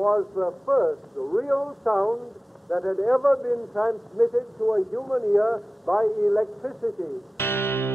was the first real sound that had ever been transmitted to a human ear by electricity.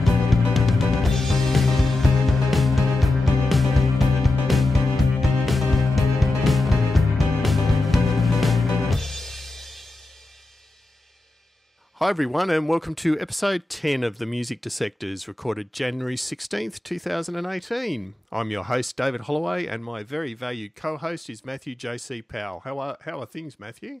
Hi, everyone, and welcome to episode 10 of the Music Dissectors, recorded January 16th, 2018. I'm your host, David Holloway, and my very valued co host is Matthew J.C. Powell. How are, how are things, Matthew?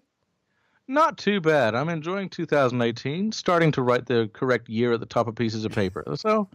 Not too bad. I'm enjoying 2018, starting to write the correct year at the top of pieces of paper. So,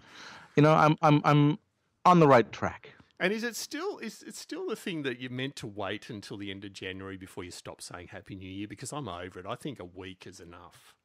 you know, I'm, I'm, I'm on the right track. And is it still is it still the thing that you're meant to wait until the end of January before you stop saying Happy New Year? Because I'm over it. I think a week is enough.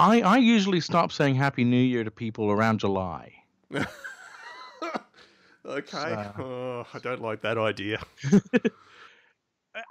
I, I usually stop saying Happy New Year to people around July. okay. So, oh, I don't like that idea.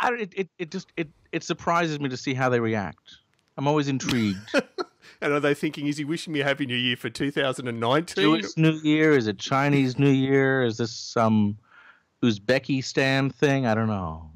I, it, it, it just it, it surprises me to see how they react. I'm always intrigued. and are they thinking, is he wishing me a Happy New Year for 2019? Jewish New Year? Is it Chinese New Year? Is this some Uzbekistan thing? I don't know.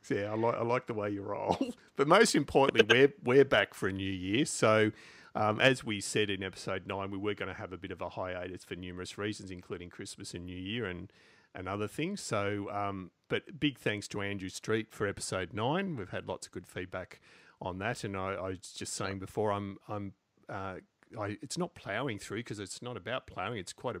Yeah, I like I like the way you roll. But most importantly, we're we're back for a new year. So, um, as we said in episode nine, we were going to have a bit of a hiatus for numerous reasons, including Christmas and New Year and and other things. So, um, but big thanks to Andrew Street for episode nine. We've had lots of good feedback on that, and I, I was just saying before, I'm I'm. Uh, I, it's not ploughing through because it's not about ploughing. It's quite a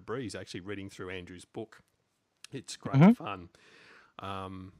breeze actually reading through Andrew's book. It's great mm-hmm. fun. Um,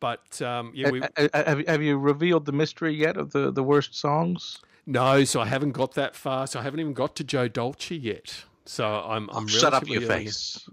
but um, yeah, we, have, have you revealed the mystery yet of the, the worst songs? No, so I haven't got that far. So I haven't even got to Joe Dolce yet. So I'm, I'm oh, shut up your face.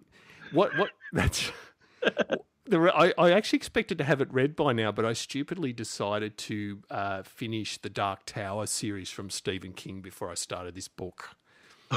What what that's. The, I, I, actually expected to have it read by now, but I stupidly decided to uh, finish the Dark Tower series from Stephen King before I started this book.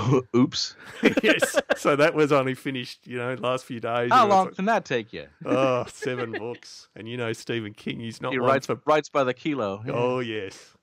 Oops. yes. So that was only finished, you know, last few days. How long can that take you? oh, seven books. And you know, Stephen King, he's not. He writes, for... writes by the kilo. Oh, yes.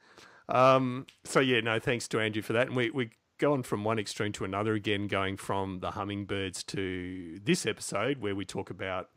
Um, so, yeah, no, thanks to Andrew for that. And we, we go on from one extreme to another again, going from the hummingbirds to this episode where we talk about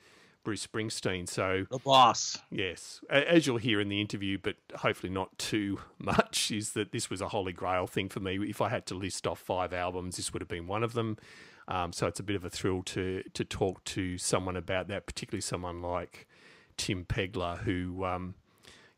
Bruce Springsteen. So the boss. Yes, as you'll hear in the interview, but hopefully not too much, is that this was a holy grail thing for me. If I had to list off five albums, this would have been one of them. Um, so it's a bit of a thrill to to talk to someone about that, particularly someone like Tim Pegler, who um,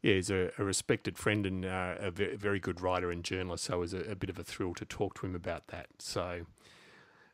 yeah is a, a, respected friend and uh, a very good writer and journalist. So it was a, a bit of a thrill to talk to him about that. So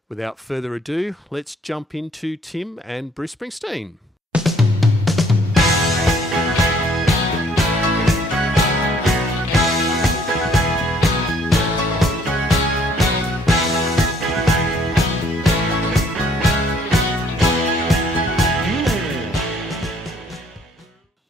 without further ado, let's jump into Tim and Bruce Springsteen.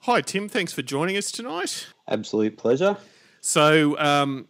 Hi, Tim. Thanks for joining us tonight. Absolute pleasure. So, um,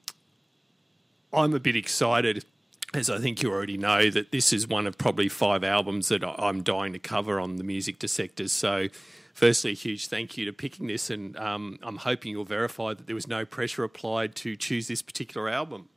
I'm a bit excited as I think you already know, that this is one of probably five albums that I'm dying to cover on the music dissectors. So, firstly, a huge thank you to picking this, and um, I'm hoping you'll verify that there was no pressure applied to choose this particular album.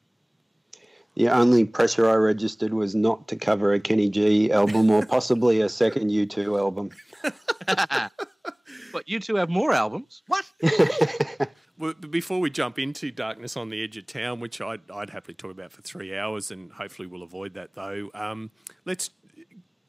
The only pressure I registered was not to cover a Kenny G album or possibly a second U2 album. but U2 have more albums. What? Before we jump into Darkness on the Edge of Town, which I'd, I'd happily talk about for three hours, and hopefully we'll avoid that though, um, let's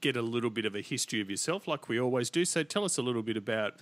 get a little bit of a history of yourself, like we always do. So tell us a little bit about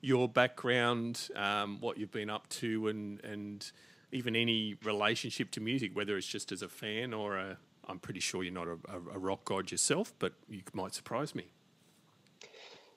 your background, um, what you've been up to, and and even any relationship to music, whether it's just as a fan or a. I'm pretty sure you're not a, a rock god yourself, but you might surprise me.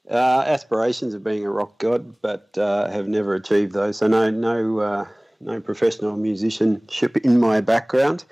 Uh, aspirations of being a rock god, but uh, have never achieved those. So no, no, uh, no professional musicianship in my background.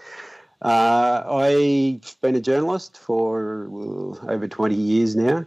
Uh, I've been a journalist for well, over 20 years now.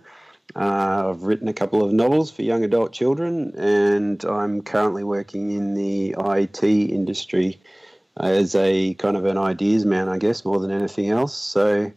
Uh, I've written a couple of novels for young adult children, and I'm currently working in the IT industry as a kind of an ideas man, I guess, more than anything else. So,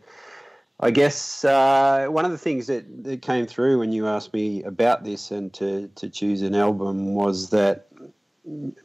I guess uh, one of the things that, that came through when you asked me about this and to, to choose an album was that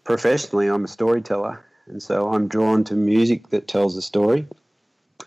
professionally I'm a storyteller. And so I'm drawn to music that tells a story.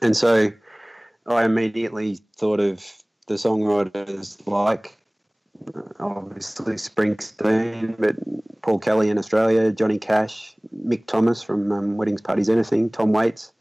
And so I immediately thought of the songwriters like obviously Springsteen, but Paul Kelly in Australia, Johnny Cash, Mick Thomas from um, Weddings, Parties, Anything, Tom Waits,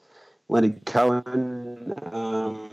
Leonard Cohen, um,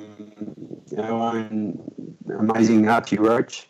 you know, amazing Archie Roach,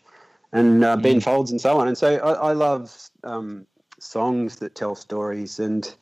and uh, Ben mm. Folds, and so on. And so I, I love um, songs that tell stories. And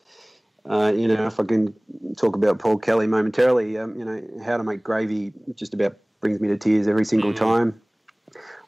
uh, you know, if I can talk about Paul Kelly momentarily, um, you know, how to make gravy just about brings me to tears every single mm. time.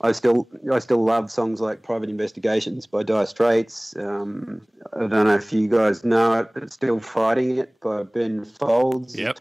I still I still love songs like Private Investigations by Dire Straits. Um, I don't know if you guys know it, but Still Fighting It by Ben Folds. Yep.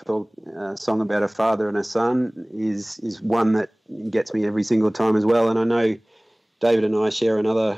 A song about a father and a son is is one that gets me every single time as well. And I know David and I share another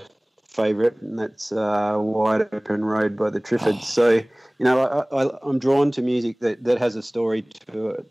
favourite, and that's uh, Wide Open Road by the Triffids. Oh. So, you know, I, am drawn to music that, that has a story to it.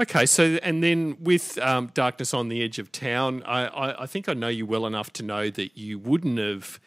Okay, so and then with um, Darkness on the Edge of Town, I, I, I, think I know you well enough to know that you wouldn't have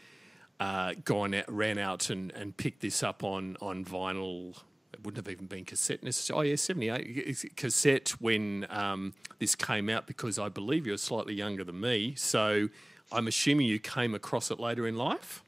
uh, gone out, ran out and, and picked this up on, on vinyl. It wouldn't have even been cassette necessarily. Oh, yeah, 78 cassette when um, this came out because I believe you're slightly younger than me. So I'm assuming you came across it later in life?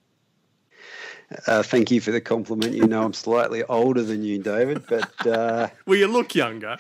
Uh, thank you for the compliment. You know, I'm slightly older than you, David, but. Uh... well, you look younger.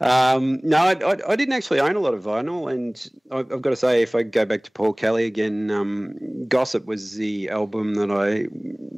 um, no, I, I, I, didn't actually own a lot of vinyl, and I've, I've, got to say, if I go back to Paul Kelly again, um, Gossip was the album that I,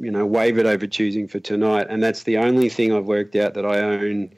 you know, wavered over choosing for tonight, and that's the only thing I've worked out that I own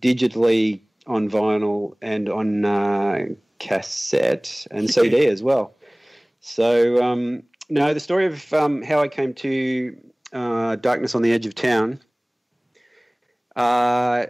digitally on vinyl and on uh, cassette and CD as well. So, um, no, the story of um, how I came to uh, Darkness on the Edge of Town. Uh,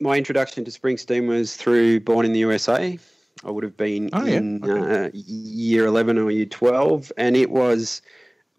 my introduction to Springsteen was through Born in the USA. I would have been oh, in yeah. okay. uh, year 11 or year 12, and it was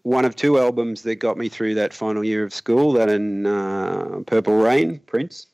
one of two albums that got me through that final year of school. That and uh, Purple Rain, Prince.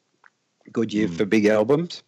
Good year mm. for big albums.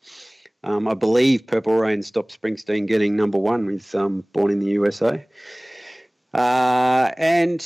Um, I believe Purple Rain stopped Springsteen getting number one with um, Born in the USA. Uh, and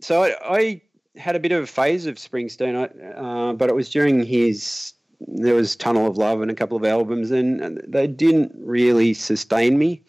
so I, I, had a bit of a phase of Springsteen, uh, but it was during his there was Tunnel of Love and a couple of albums, and they didn't really sustain me.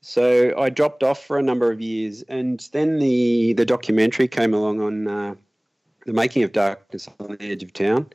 So I dropped off for a number of years, and then the the documentary came along on uh, the making of Darkness on the Edge of Town.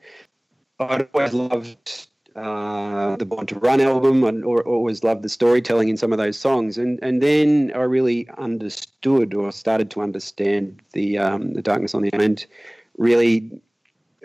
I'd always loved uh, the Born to Run album, and or, always loved the storytelling in some of those songs, and and then I really understood or started to understand the um, the Darkness on the End. Really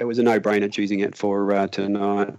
it was a no-brainer choosing it for uh, tonight.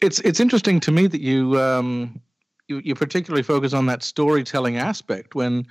It's it's interesting to me that you um, you, you particularly focus on that storytelling aspect when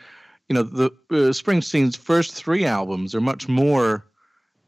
you know the uh, Springsteen's first three albums are much more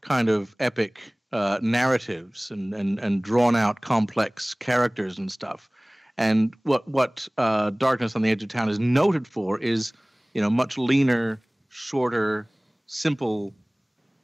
kind of epic uh, narratives and, and and drawn out complex characters and stuff. And what what uh, Darkness on the Edge of Town is noted for is you know much leaner, shorter, simple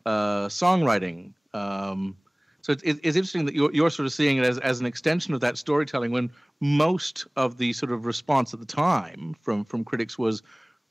uh, songwriting um, so it's, it's interesting that you're, you're sort of seeing it as, as an extension of that storytelling when most of the sort of response at the time from, from critics was,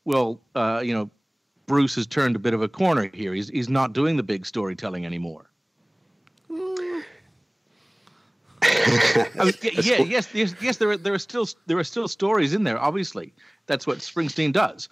well, uh, you know, Bruce has turned a bit of a corner here. He's, he's not doing the big storytelling anymore. I mean, yeah, yeah, yes, yes, yes. There are there are still there are still stories in there. Obviously, that's what Springsteen does.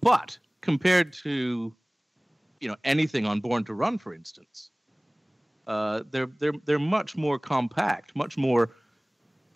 But compared to, you know, anything on Born to Run, for instance, uh, they're they're they're much more compact, much more,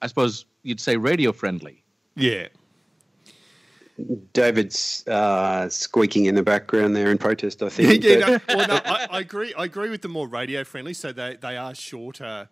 I suppose you'd say, radio friendly. Yeah. David's uh, squeaking in the background there in protest. I think. yeah, no, well, no, I, I, agree. I agree with the more radio friendly. So they they are shorter.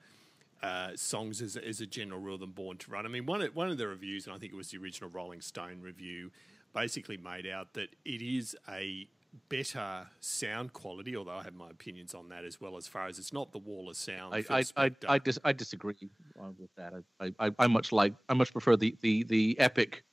Uh, songs as, as a general rule than Born to Run. I mean, one of, one of the reviews, and I think it was the original Rolling Stone review, basically made out that it is a better sound quality, although I have my opinions on that as well. As far as it's not the wall of sound. I I I, I, dis- I disagree uh, with that. I, I I much like I much prefer the the the epic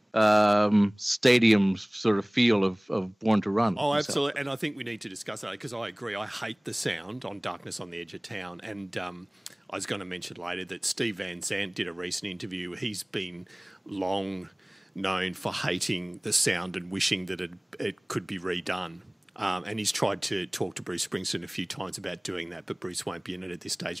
um stadium sort of feel of of Born to Run. Oh, absolutely. And I think we need to discuss that because I agree. I hate the sound on Darkness on the Edge of Town. And um, I was going to mention later that Steve Van Zandt did a recent interview. He's been long known for hating the sound and wishing that it, it could be redone. Um, and he's tried to talk to Bruce Springsteen a few times about doing that, but Bruce won't be in it at this stage.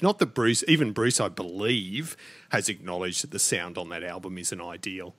Not that Bruce, even Bruce, I believe, has acknowledged that the sound on that album isn't ideal.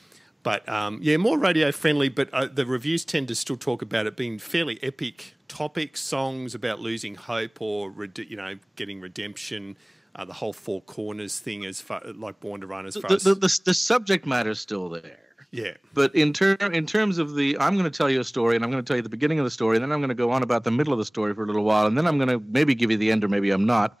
But um, yeah, more radio friendly. But uh, the reviews tend to still talk about it being fairly epic topics, songs about losing hope or you know getting redemption. Uh, the whole four corners thing, as far like Born to Run, as far the, as the, the the subject matter is still there. Yeah, But in term in terms of the, I'm going to tell you a story, and I'm going to tell you the beginning of the story, and then I'm going to go on about the middle of the story for a little while, and then I'm going to maybe give you the end, or maybe I'm not,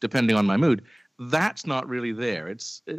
depending on my mood. That's not really there. It's uh,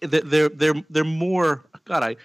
they're they're they're more. God, I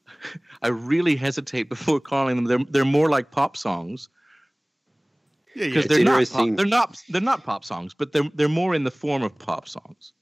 I really hesitate before calling them. They're they're more like pop songs yeah, yeah. because It's they're not pop, interesting. they're not they're not pop songs, but they're they're more in the form of pop songs.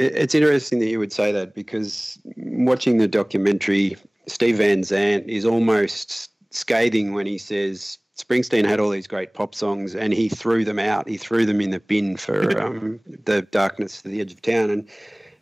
It- It's interesting that you would say that because watching the documentary, Steve Van Zandt is almost scathing when he says Springsteen had all these great pop songs and he threw them out. He threw them in the bin for um, the darkness to the edge of town. And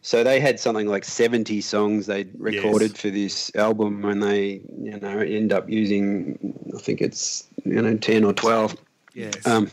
so they had something like 70 songs they'd recorded for this album and they, you know, end up using, I think it's, you know, 10 or 12. yes. Um,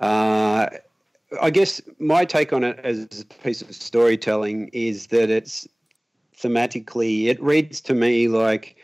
uh, I guess my take on it as a piece of storytelling is that it's thematically, it reads to me like,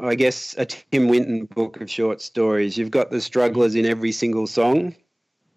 I guess, a Tim Winton book of short stories. You've got the strugglers in every single song.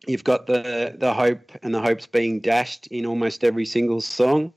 You've got the the hope and the hopes being dashed in almost every single song.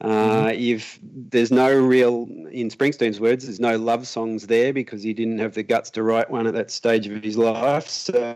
Uh, you've there's no real, in Springsteen's words, there's no love songs there because he didn't have the guts to write one at that stage of his life. So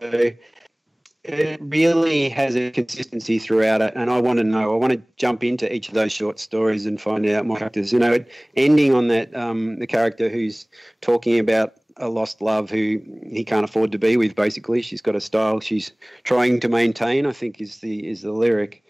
it really has a consistency throughout it, and I want to know. I want to jump into each of those short stories and find out more characters. You know, ending on that um, the character who's talking about a lost love who he can't afford to be with. Basically, she's got a style she's trying to maintain. I think is the is the lyric.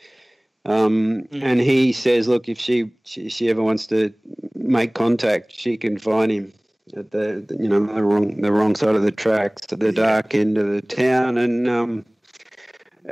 Um, And he says, "Look, if she, she she ever wants to make contact, she can find him at the, the you know the wrong the wrong side of the tracks, at the dark end of the town." And um,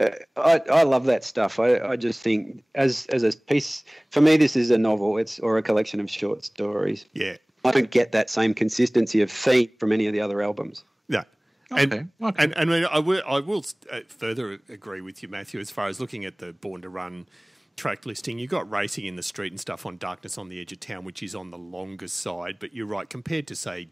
uh, I I love that stuff. I, I just think as as a piece for me, this is a novel. It's or a collection of short stories. yeah. I don't get that same consistency of theme from any of the other albums. Yeah. Okay, And, okay. and, and I, mean, I will, I will uh, further agree with you, Matthew, as far as looking at the Born to Run track listing. You've got Racing in the Street and stuff on Darkness on the Edge of Town, which is on the longer side. But you're right, compared to, say,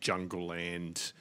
Jungleland,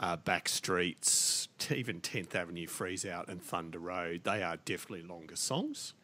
uh, Backstreets, even 10th Avenue Freeze Out and Thunder Road, they are definitely longer songs.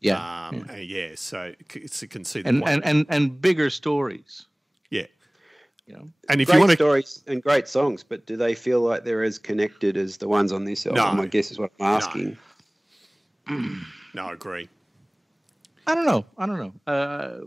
yeah, Um, yeah. yeah, so it's, so you can see and, and and and bigger stories. yeah. You know, And if great you want to stories and great songs, but do they feel like they're as connected as the ones on this album? No. I guess is what I'm asking. No, I agree. I don't know. I don't know. Uh,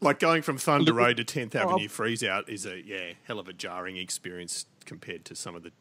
Like going from Thunder Road to 10th Oh, Avenue Freeze Out is a yeah hell of a jarring experience compared to some of the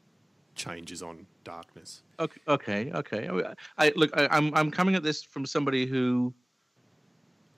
changes on Darkness. Okay, okay, okay. I, I look. I, I'm I'm coming at this from somebody who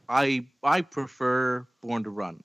I I prefer Born to Run.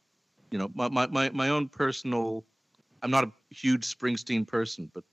You know, my my my, my own personal. I'm not a huge Springsteen person, but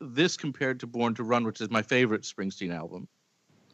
this compared to Born to Run, which is my favorite Springsteen album.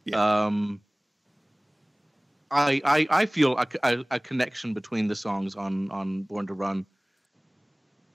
Yeah. Um. I, I, I feel a, a, a connection between the songs on, on Born to Run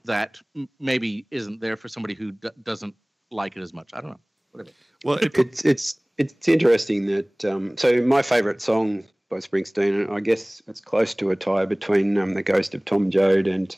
that m- maybe isn't there for somebody who d- doesn't like it as much. I don't know. Whatever. Well, it, It's it's it's interesting that um, so my favourite song by Springsteen, I guess it's close to a tie between um, the Ghost of Tom Joad and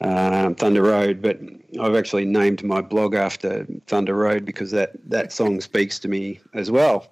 um, Thunder Road, but I've actually named my blog after Thunder Road because that that song speaks to me as well.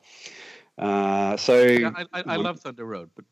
Uh, so Yeah, I, I, I love Thunder Road, but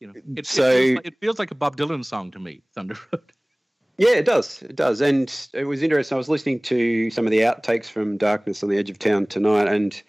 you know, it, So- it, feels like, it feels like a Bob Dylan song to me. Thunder Road. Yeah, it does. It does. And it was interesting. I was listening to some of the outtakes from Darkness on the Edge of Town tonight, and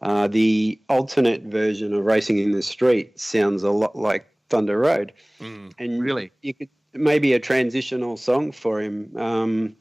uh, the alternate version of Racing in the Street sounds a lot like Thunder Road. mm, And Really? you could maybe a transitional song for him. Um,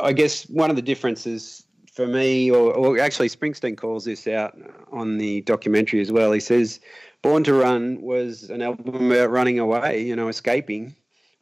I guess one of the differences for me, or, or, actually Springsteen calls this out on the documentary as well. He says, "Born to Run" was an album about running away, you know, escaping,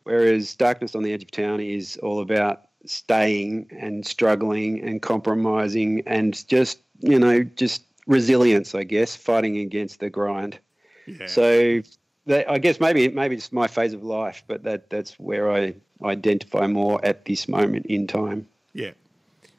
whereas "Darkness on the Edge of Town" is all about staying and struggling and compromising and just you know just resilience, I guess, fighting against the grind. Yeah. So that, I guess maybe maybe it's my phase of life, but that that's where I identify more at this moment in time. Yeah.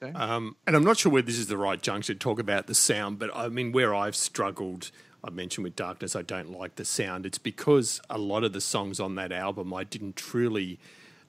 Okay. Um, and I'm not sure whether this is the right juncture to talk about the sound, but I mean, where I've struggled, I mentioned with Darkness, I don't like the sound. It's because a lot of the songs on that album I didn't truly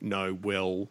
know well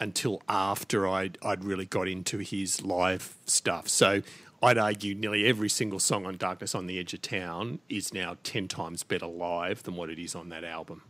until after I'd, I'd really got into his live stuff. So I'd argue nearly every single song on Darkness on the Edge of Town is now 10 times better live than what it is on that album.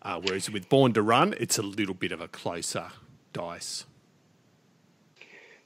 Uh, whereas with Born to Run, it's a little bit of a closer dice.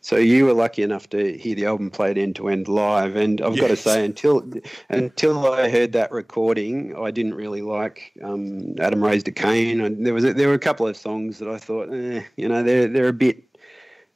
So you were lucky enough to hear the album played end to end live, and I've yes. got to say, until until I heard that recording, I didn't really like um, Adam Raised a Cain. And there was a, there were a couple of songs that I thought, eh, you know, they're they're a bit,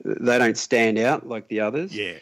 they don't stand out like the others. Yeah.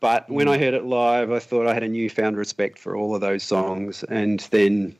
But when I mm. heard it live, I thought I had a newfound respect for all of those songs. And then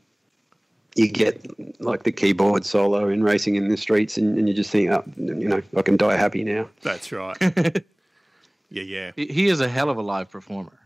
you get like the keyboard solo in Racing in the Streets, and, and you just think, oh, you know, I can die happy now. That's right. yeah, yeah. He is a hell of a live performer.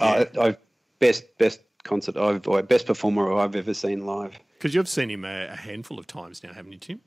Yeah. Uh, I've best best concert I've or best performer I've ever seen live. Because you've seen him a, a handful of times now, haven't you, Tim?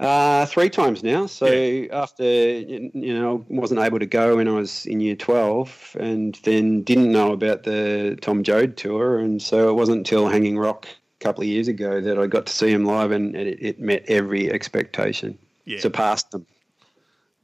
Uh, three times now. So yeah. after you know wasn't able to go when I was in year twelve, and then didn't know about the Tom Joad tour, and so it wasn't until Hanging Rock a couple of years ago that I got to see him live, and it, it met every expectation, yeah. surpassed them.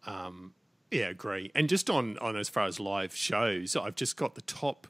Um, yeah, agree. And just on on as far as live shows, I've just got the top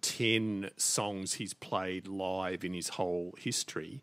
ten songs he's played live in his whole history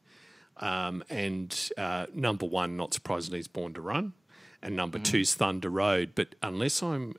um, and uh, number one, not surprisingly, is Born to Run. And number mm. two is Thunder Road. But unless I'm,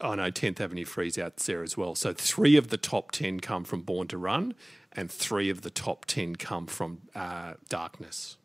I know 10th Avenue Freeze out there as well. So three of the top 10 come from Born to Run, and three of the top 10 come from uh, Darkness.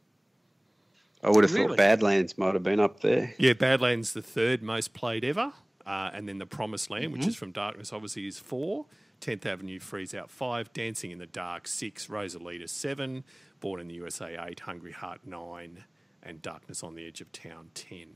I would have really? thought Badlands might have been up there. Yeah, Badlands the third most played ever. Uh, and then the Promised Land, mm-hmm. which is from Darkness, obviously is four. 10th Avenue Freeze Out five. Dancing in the Dark six. Rosalita seven. Born in the USA 8, Hungry Heart 9, and Darkness on the Edge of Town 10.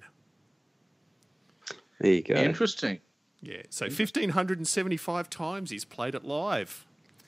There you go. Interesting. Yeah, so 1,575 times he's played it live.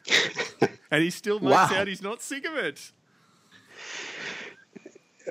and he still makes wow. out he's not sick of it.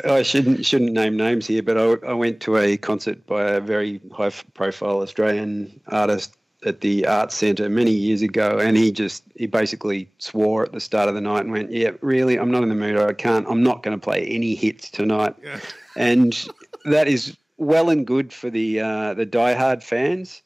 I shouldn't shouldn't name names here, but I, I went to a concert by a very high profile Australian artist at the Arts Centre many years ago, and he just he basically swore at the start of the night and went, "Yeah, really, I'm not in the mood. I can't. I'm not going to play any hits tonight." Yeah. And that is well and good for the uh, the diehard fans.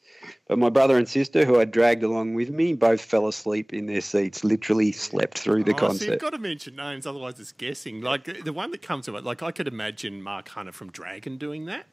But my brother and sister, who I dragged along with me, both fell asleep in their seats. Literally slept through the oh, concert. So you've got to mention names, otherwise it's guessing. Like the one that comes to it, like I could imagine Marc Hunter from Dragon doing that.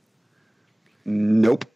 Nope.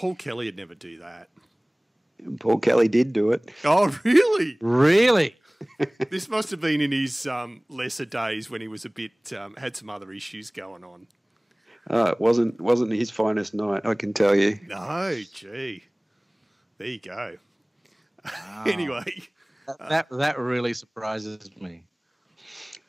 Paul Kelly would never do that. Paul Kelly did do it. Oh, really? Really? this must have been in his um, lesser days when he was a bit um, had some other issues going on. Uh, it wasn't wasn't his finest night, I can tell you. No, gee, there you go. Wow. anyway, that that really surprises me.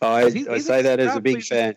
I, I say that as a big fan.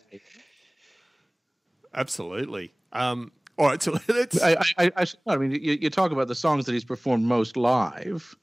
Absolutely. Um, all right, so let's. I, I, I, I mean, you, you, talk about the songs that he's performed most live.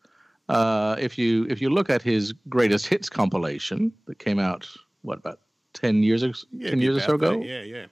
Uh, if you if you look at his greatest hits compilation that came out, what about ten years? Yeah, ten years or so ago? That. Yeah, yeah.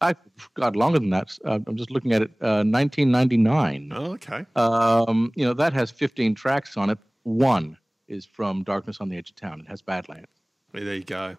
I got longer than that. Uh, I'm just looking at it. Uh, 1999. Oh, okay. Um, you know that has 15 tracks on it. One is from Darkness on the Edge of Town. It has Badlands. There you go.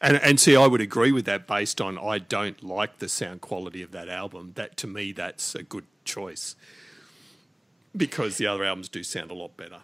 And, and see, I would agree with that based on I don't like the sound quality of that album. That to me, that's a good choice because the other albums do sound a lot better.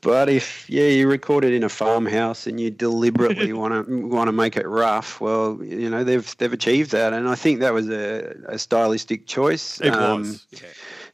But if yeah, you record it in a farmhouse and you deliberately want to want to make it rough, well, you know they've they've achieved that, and I think that was a, a stylistic choice. It um, was. Yeah.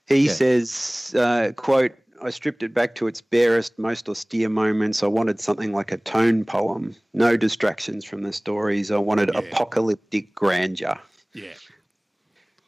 He yeah. says, uh, "quote I stripped it back to its barest, most austere moments. I wanted something like a tone poem, no distractions from the stories. I wanted Yeah. apocalyptic grandeur. Yeah.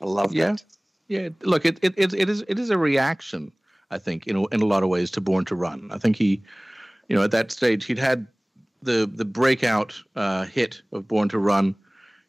I love Yeah. that. Yeah, look, it, it it it is it is a reaction, I think, in a, in a lot of ways to Born to Run. I think he, you know, at that stage he'd had the the breakout uh, hit of Born to Run.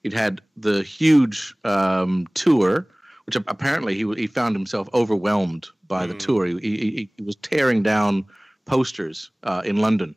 He'd had the huge um, tour, which apparently he he found himself overwhelmed by the tour. He, he he was tearing down posters uh, in London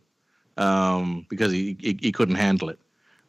um, because he, he he couldn't handle it.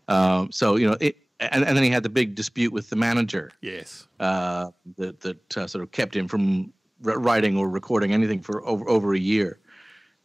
Um, so you know, it, and and then he had the big dispute with the manager Yes. uh, that that uh, sort of kept him from writing or recording anything for over over a year,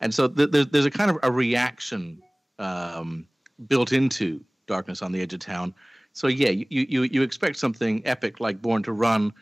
and so th- there's there's a kind of a reaction um, built into Darkness on the Edge of Town. So yeah, you you you expect something epic like Born to Run.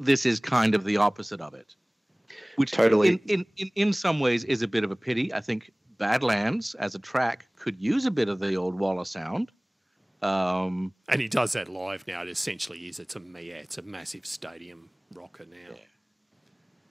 This is kind of the opposite of it, which Totally. in in in, in some ways is a bit of a pity. I think Badlands as a track could use a bit of the old wall of sound. Um, And he does that live now. It essentially is. It's a yeah, it's a massive stadium rocker now.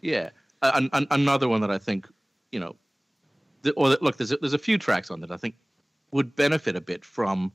Yeah, an, an, another one that I think, you know, the, or that, look, there's a, there's a few tracks on that I think would benefit a bit from,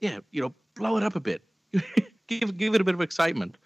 yeah, you know, blow it up a bit, give give it a bit of excitement.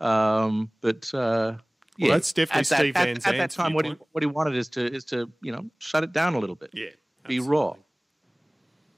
Um, but uh, yeah, that's definitely at that, Steve at, Van at that time. What he what he wanted is to is to you know shut it down a little bit, Yeah. be raw,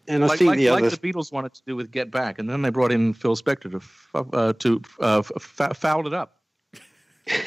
And I like think like, the like other the Beatles wanted to do with Get Back, and then they brought in Phil Spector to f- uh, to uh, f- fouled it up.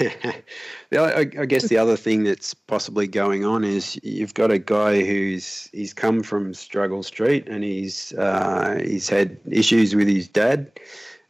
The I, I guess the other thing that's possibly going on is you've got a guy who's he's come from Struggle Street and he's uh, he's had issues with his dad.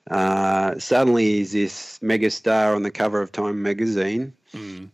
Uh, suddenly, he's this megastar on the cover of Time magazine,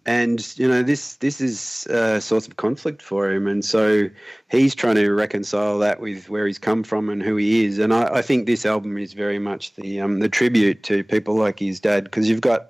and you know this this is a source of conflict for him, and so he's trying to reconcile that with where he's come from and who he is. And I, I think this album is very much the um, the tribute to people like his dad because you've got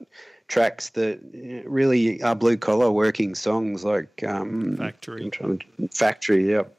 tracks that really are blue collar working songs like um, Factory. I'm trying to, Factory, yep.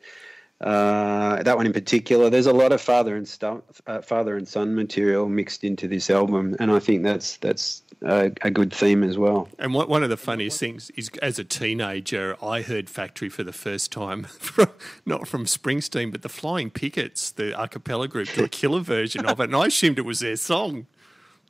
Uh, that one in particular. There's a lot of father and stuff, uh, father and son material mixed into this album, and I think that's that's a, a good theme as well. And what, one of the funniest things is, as a teenager, I heard Factory for the first time, from, not from Springsteen, but the Flying Pickets, the a cappella group, do a killer version of it, and I assumed it was their song.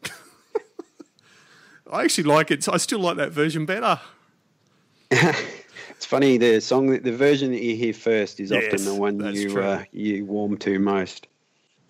I actually like it. I still like that version better. It's funny the song, the version that you hear first is Yes, often the one you uh, you warm to most.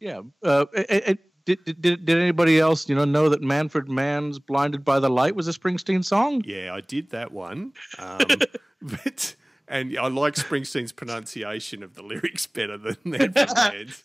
Yeah. Uh, it, it, did, did, did anybody else, you know, know that Manfred Mann's "Blinded by the Light" was a Springsteen song? Yeah, I did that one. Um, but and I like Springsteen's pronunciation of the lyrics better than Manfred Mann's.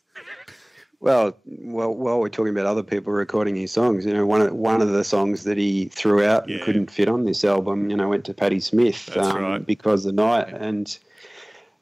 Well, well, while we're talking about other people recording his songs, you know, one of one of the songs that he threw out Yeah. and couldn't fit on this album, you know, went to Patti Smith um, right. because the night, and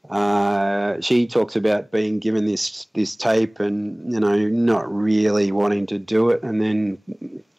uh, she talks about being given this this tape and you know not really wanting to do it, and then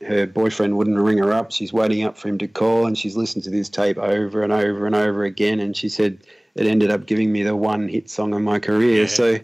her boyfriend wouldn't ring her up. She's waiting up for him to call, and she's listened to this tape over and over and over again, and she said it ended up giving me the one hit song of my career. Yeah. So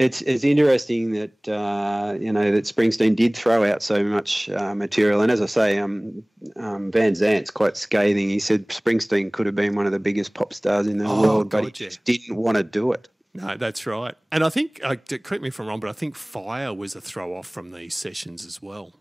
it's it's interesting that uh, you know that Springsteen did throw out so much uh, material, and as I say, um, um, Van Zandt's quite scathing. He said Springsteen could have been one of the biggest pop stars in the Oh, world, but God, he just didn't want to do it. No, that's right. And I think, uh, correct me if I'm wrong, but I think Fire was a throw off from these sessions as well.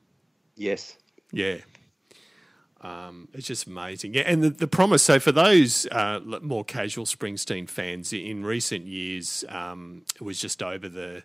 Yes. Yeah. Um, it's just amazing. Yeah, and the, the promise. So for those uh, more casual Springsteen fans, in recent years, um, it was just over the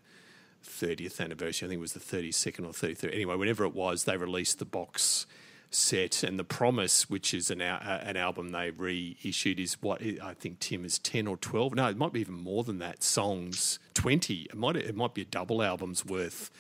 30th anniversary. I think it was the 32nd or 33rd. Anyway, whenever it was, they released the box set, and the promise, which is an uh, an album they reissued, is what I think Tim is 10 or 12. No, it might be even more than that. Songs 20. It might it might be a double album's worth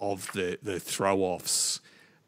of the the throw offs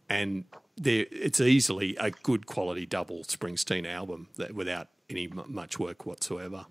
and there it's easily a good quality double Springsteen album that without any m- much work whatsoever.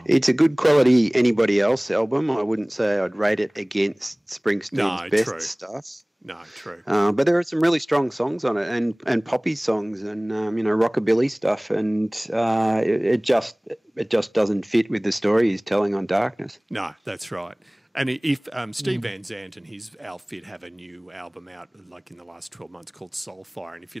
It's a good quality anybody else album. I wouldn't say I'd rate it against Springsteen's No, best true. stuff. No, true. Uh, but there are some really strong songs on it, and and poppy songs, and um, you know rockabilly stuff, and uh, it, it just it just doesn't fit with the story he's telling on Darkness. No, that's right. And if um, Steve Van Zandt and his outfit have a new album out, like in the last 12 months, called Soulfire, and if you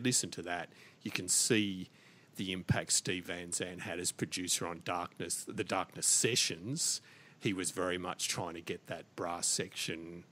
listen to that, you can see the impact Steve Van Zandt had as producer on Darkness, the Darkness sessions, he was very much trying to get that brass section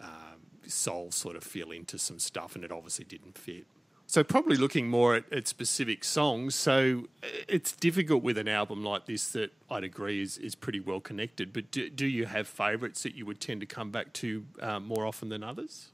um, soul sort of feel into some stuff, and it obviously didn't fit. So probably looking more at, at, specific songs. So uh, it's difficult with an album like this that I'd agree is, is pretty well connected. But do, do you have favourites that you would tend to come back to um, more often than others?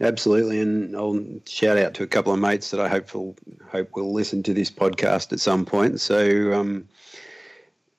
Absolutely, and I'll shout out to a couple of mates that I hope will hope will listen to this podcast at some point. So um,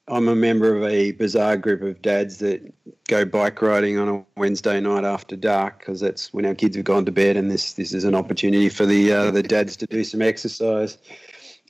I'm a member of a bizarre group of dads that go bike riding on a Wednesday night after dark because that's when our kids have gone to bed, and this this is an opportunity for the uh, the dads to do some exercise.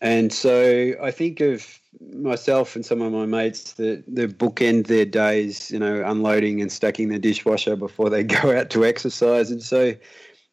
And so I think of myself and some of my mates that the bookend their days, you know, unloading and stacking the dishwasher before they go out to exercise. And so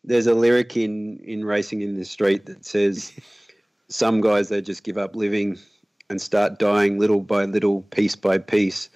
there's a lyric in in Racing in the Street that says, "Some guys they just give up living and start dying little by little, piece by piece."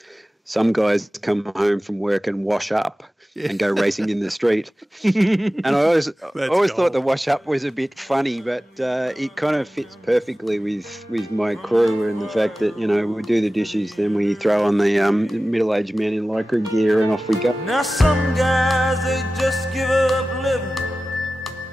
Some guys come home from work and wash up yeah. and go racing in the street. and I always, I always thought the wash up was a bit funny, but uh, it kind of fits perfectly with, with my crew and the fact that, you know, we do the dishes, then we throw on the um, middle aged man in lycra gear and off we go. Now, some guys, they just give up living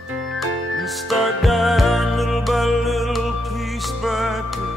and start dying little by little, piece by piece.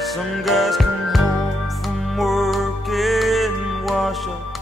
Some guys come home from work and wash up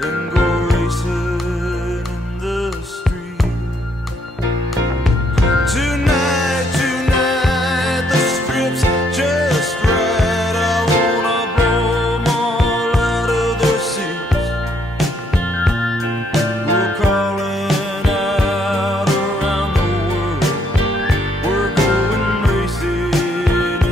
and go racing in the street. Tonight.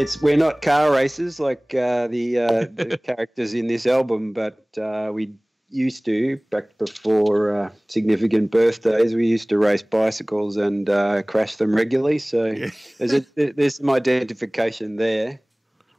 It's we're not car racers like uh, the, uh, the characters in this album, but uh, we used to back before uh, significant birthdays. We used to race bicycles and uh, crash them regularly. So yeah. there's a, there's some identification there.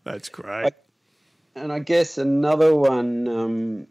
That's great. I, and I guess another one um,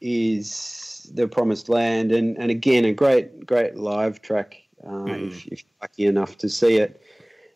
is the Promised Land, and and again a great great live track. Mm. If, if, you're lucky enough to see it,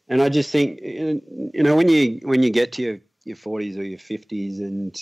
and I just think you know when you when you get to your your forties or your fifties and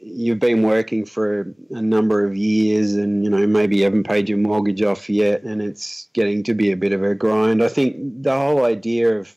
you've been working for a number of years and you know maybe you haven't paid your mortgage off yet and it's getting to be a bit of a grind. I think the whole idea of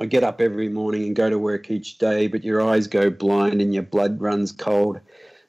I get up every morning and go to work each day, but your eyes go blind and your blood runs cold.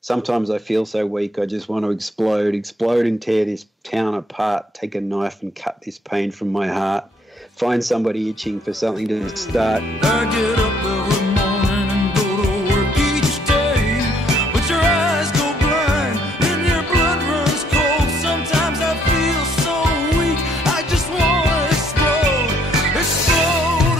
Sometimes I feel so weak I just want to explode, explode and tear this town apart, take a knife and cut this pain from my heart find somebody itching for something to start.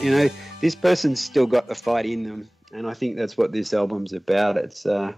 This person's still got the fight in them, and I think that's what this album's about. It's uh,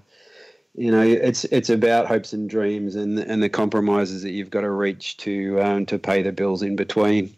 you know, it's it's about hopes and dreams and and the compromises that you've got to reach to um, to pay the bills in between.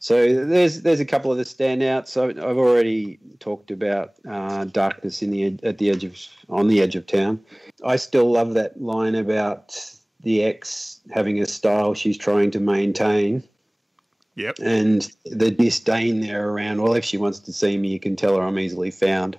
So there's there's a couple of the standouts. So I've already talked about uh, darkness in the at the edge of on the edge of town. I still love that line about the ex having a style she's trying to maintain Yep. And the disdain there around, well, if she wants to see me, you can tell her I'm easily found.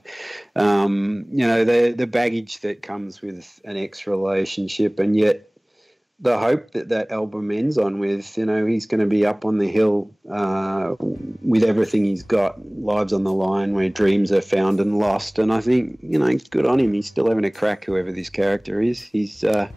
Um, you know, the the baggage that comes with an ex relationship, and yet the hope that that album ends on with, you know, he's going to be up on the hill uh, with everything he's got, lives on the line, where dreams are found and lost. And I think you know, good on him. He's still having a crack, whoever this character is. He's uh,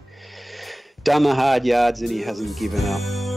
done the hard yards and he hasn't given up.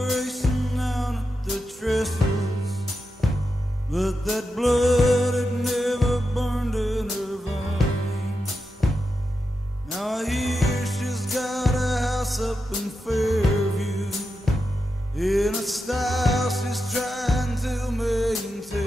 But that blood had never burned in her veins. Now here she's got a house up in Fairview, in a style she's trying to maintain.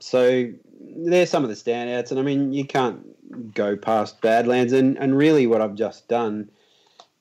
So there's some of the standouts, and I mean you can't go past Badlands, and and really what I've just done,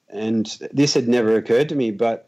and this had never occurred to me, but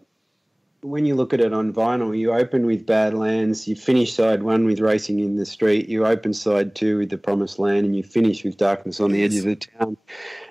when you look at it on vinyl, you open with Badlands, you finish side one with Racing in the Street, you open side two with The Promised Land, and you finish with Darkness on the Edge of the Town.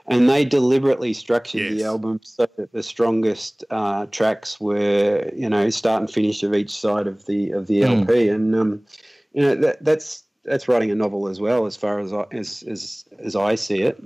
And they deliberately structured Yes. the album so that the strongest uh, tracks were, you know, start and finish of each side of the of the Mm. LP, and um, you know that, that's that's writing a novel as well, as far as I, as as as I see it.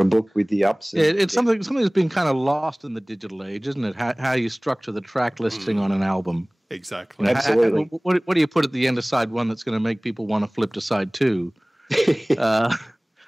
A book with the ups. and- It, it's something something that's been kind of lost in the digital age, isn't it? How, how you structure the track listing on an album. Exactly. You know, Absolutely. how- what, what do you put at the end of side one that's going to make people want to flip to side two? uh,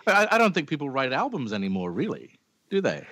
I, I don't think people write albums anymore, really, do they?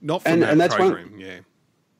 Not from And- that and that's one- program, yeah.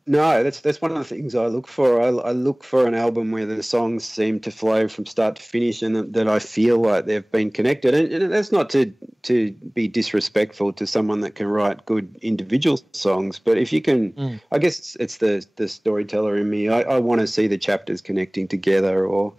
No, that's that's one of the things I look for. I, I look for an album where the songs seem to flow from start to finish, and that, that I feel like they've been connected. And, and that's not to to be disrespectful to someone that can write good individual songs, but if you can, Mm. I guess it's, it's the the storyteller in me. I, I want to see the chapters connecting together or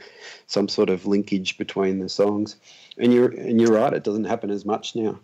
some sort of linkage between the songs. And you're and you're right. It doesn't happen as much now.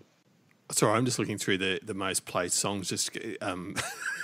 Sorry, I'm just looking through the, the most played songs. Just um,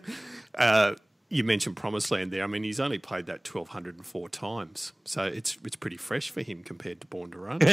uh, you mentioned Promised Land there. I mean, he's only played that 1,204 times, so it's it's pretty fresh for him compared to Born to Run.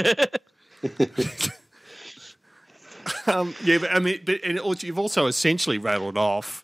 um, yeah, but I mean, but and also, you've also essentially rattled off,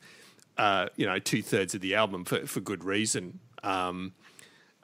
uh, you know, two thirds of the album for for good reason. Um,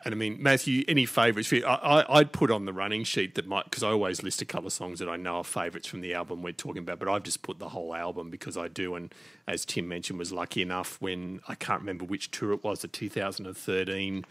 and I mean, Matthew, any favourites for you? I, I, I'd put on the running sheet that might, because I always list a couple of songs that I know are favourites from the album we're talking about, but I've just put the whole album because I do. And as Tim mentioned, was lucky enough when I can't remember which tour it was, the 2013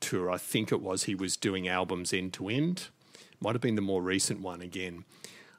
tour, I think it was, he was doing albums end to end. Might have been the more recent one again.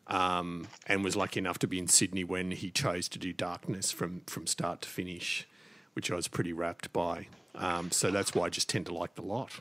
Um, and was lucky enough to be in Sydney when he chose to do Darkness from, from start to finish, which I was pretty wrapped by. Um, so that's why I just tend to like the lot.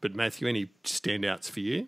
But Matthew, any standouts for you?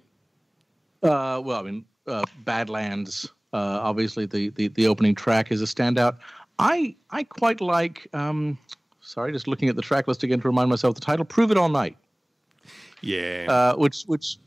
Uh, well, I mean, uh, Badlands. Uh, obviously, the, the the opening track is a standout. I I quite like. Um, sorry, just looking at the track list again to remind myself the title. Prove it all night. Yeah, uh, which which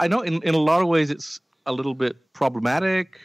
I know in, in a lot of ways it's a little bit problematic.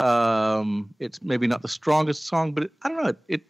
Um, it's maybe not the strongest song, but it, I don't know. It, it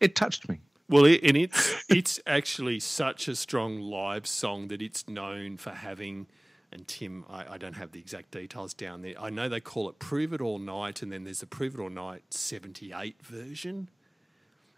it touched me. Well, it, and it's it's actually such a strong live song that it's known for having. And Tim, I, I don't have the exact details down there. I know they call it "Prove It All Night," and then there's the "Prove It All Night" '78 version.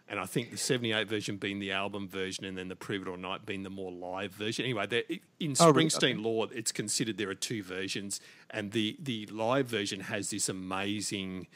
And I think the 78 version being the album version and then the Prove It All Night being the more live version. Anyway, there- in Oh? Springsteen law, it's considered there are two versions. And the, the live version has this amazing,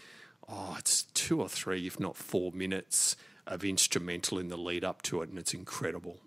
oh, it's two or three, if not four minutes of instrumental in the lead up to it. And it's incredible.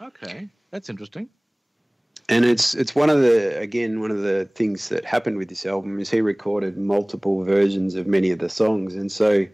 Okay, that's interesting. And it's it's one of the again one of the things that happened with this album is he recorded multiple versions of many of the songs, and so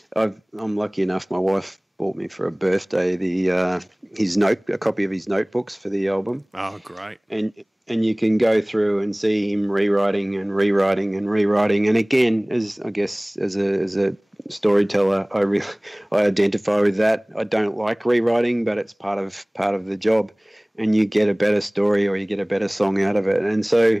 I've, I'm lucky enough. My wife bought me for a birthday the uh, his note a copy of his notebooks for the album, Oh, great. and and you can go through and see him rewriting and rewriting and rewriting. And again, as I guess as a as a storyteller, I really I identify with that. I don't like rewriting, but it's part of part of the job, and you get a better story or you get a better song out of it. And so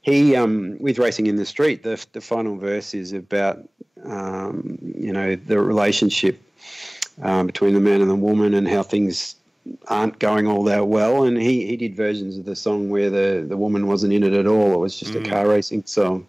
he um, with racing in the street, the the final verse is about um, you know the relationship um, between the man and the woman and how things aren't going all that well. And he, he did versions of the song where the, the woman wasn't in it at all. It was just a car racing song.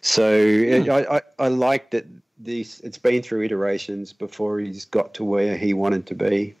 So it, I, I, I like that this it's been through iterations before he's got to where he wanted to be.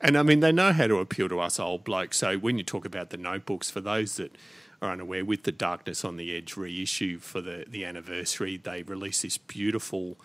And I mean, they know how to appeal to us old blokes. So when you talk about the notebooks, for those that are unaware, with the Darkness on the Edge reissue for the, the anniversary, they released this beautiful,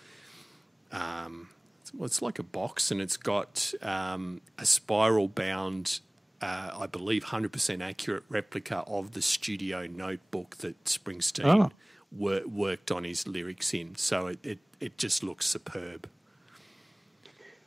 um, it's, well, it's like a box and it's got um, a spiral bound, uh, I believe, 100% accurate replica of the studio notebook that Springsteen Oh. wor- worked on his lyrics in. So it, it, it just looks superb.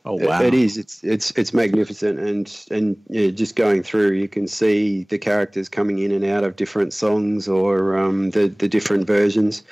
Oh wow! It is. It's it's it's magnificent, and and yeah, just going through, you can see the characters coming in and out of different songs or um, the the different versions.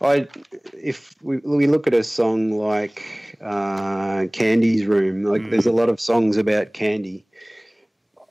I, if we, we look at a song like uh, Candy's Room, like there's a lot of songs about Candy.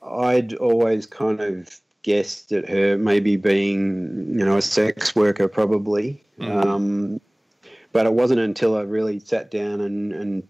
I'd always kind of guessed at her maybe being, you know, a sex worker, probably. Um, but it wasn't until I really sat down and, and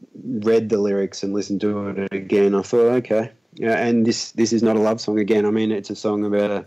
read the lyrics and listened to it again, I thought, okay, yeah, and this this is not a love song again. I mean, it's a song about a,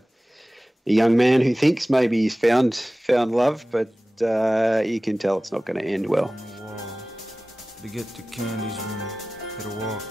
a young man who thinks maybe he's found found love, but uh, you can tell it's not going to end well. On the wall. To get to Candy's room, gotta walk.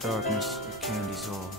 Darkness, the candy's all.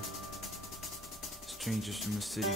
Strangers from the city,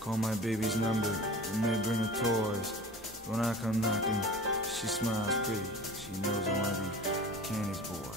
call my baby's number, and they bring her toys. When I come knocking, she smiles pretty. She knows I wanna be Candy's boy.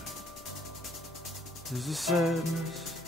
There's a sadness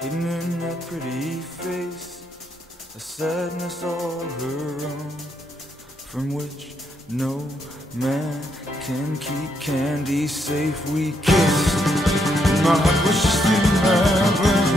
hidden in that pretty face, a sadness all her own from which no man can keep candy safe. We kissed, my heart just in my brain,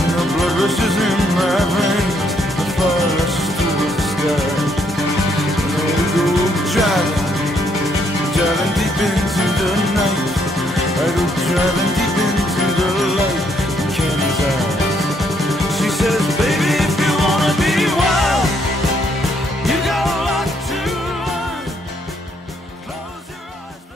and the blood rushes in my veins, the fire rushes through the sky. And we go driving, driving deep into the night. I go driving deep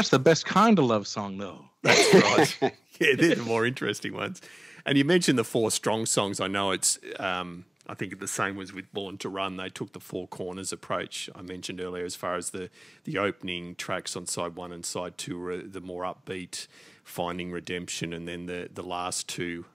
That's the best kind of love song, though. That's right. yeah, they're the more interesting ones. And you mentioned the four strong songs. I know it's. Um, I think the same was with Born to Run. They took the four corners approach I mentioned earlier, as far as the the opening tracks on side one and side two were the more upbeat, finding redemption, and then the the last two.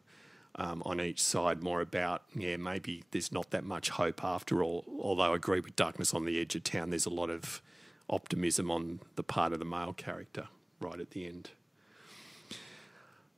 Um, on each side, more about yeah, maybe there's not that much hope after all. Although I agree with Darkness on the Edge of Town, there's a lot of optimism on the part of the male character right at the end.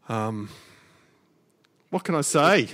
Um, what can I say?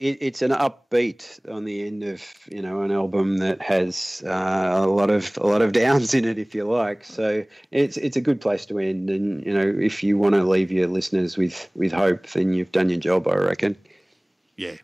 It, it's an upbeat on the end of you know an album that has uh, a lot of a lot of downs in it, if you like. So it's it's a good place to end. And you know, if you want to leave your listeners with with hope, then you've done your job, I reckon. Yeah,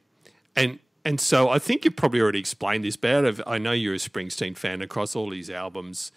and and so I think you've probably already explained this, but out of I know you're a Springsteen fan across all these albums.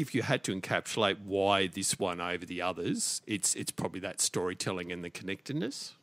If you had to encapsulate why this one over the others, it's it's probably that storytelling and the connectedness.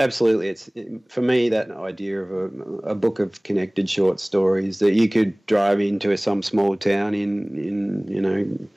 Absolutely, it's for me that idea of a, a book of connected short stories that you could drive into some small town in in you know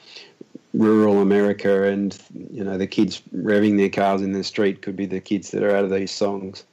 rural America, and you know the kids revving their cars in the street could be the kids that are out of these songs.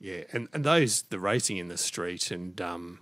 Yeah, and, and those the racing in the street and um,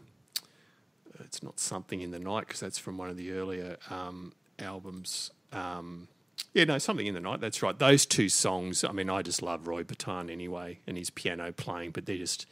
it's not something in the night because that's from one of the earlier um, albums. Um, yeah, no, something in the night. That's right. Those two songs. I mean, I just love Roy Bittan anyway, and his piano playing, but they're just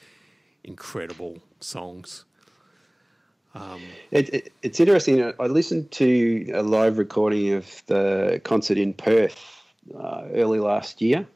incredible songs. It, it, it's interesting. I- I listened to a live recording of the concert in Perth uh, early last year,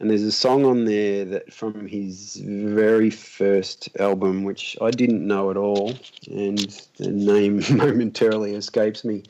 and there's a song on there that from his very first album, which I didn't know at all, and the name momentarily escapes me,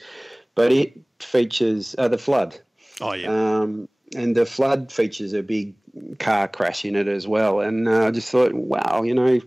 but it features uh, the flood. Oh yeah, Um, and the flood features a big car crash in it as well. And uh, I just thought, wow, you know,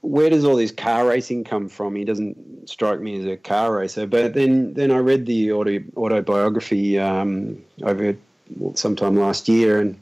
where does all this car racing come from? He doesn't strike me as a car racer. But then, then I read the auto, autobiography um, over sometime last year, and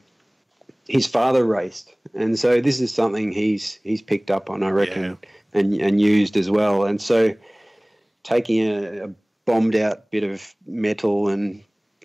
his father raced, and so this is something he's he's picked up on, I reckon, and and used as well. And so, taking a, a bombed out bit of metal and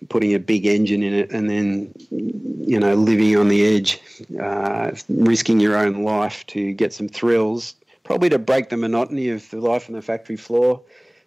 putting a big engine in it and then you know living on the edge, uh, risking your own life to get some thrills, probably to break the monotony of the life on the factory floor.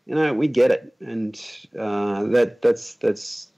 You know, we get it, and uh, that that's that's.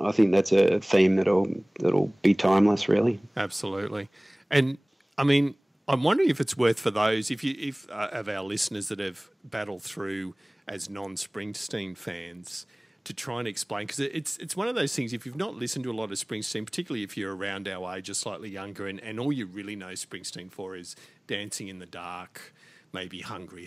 I think that's a theme that'll that'll be timeless, really. Absolutely, and I mean, I'm wondering if it's worth for those if you if uh, of our listeners that have battled through as non-Springsteen fans to try and explain because it's it's one of those things. If you've not listened to a lot of Springsteen, particularly if you're around our age or slightly younger, and, and all you really know Springsteen for is Dancing in the Dark, maybe Hungry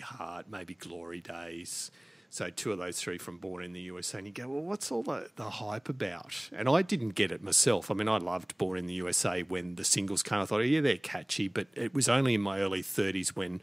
Heart, maybe Glory Days. So two of those three from Born in the USA, and you go, well, what's all the, the hype about? And I didn't get it myself. I mean, I loved Born in the USA when the singles came. I thought, oh, yeah, they're catchy, but it was only in my early 30s when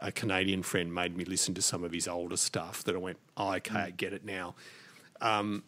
a Canadian friend made me listen to some of his older stuff that I went, oh, okay, I get it now. Um,